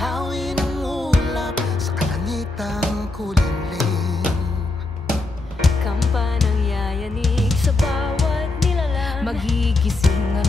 Ihawin ulap sa kalangitang kulimlim Kampanang yayanig sa bawat nilalang. Magigising ang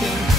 nothing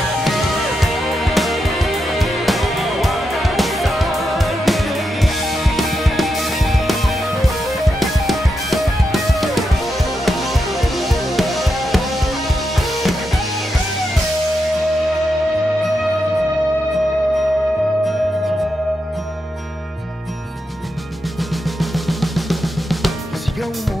que um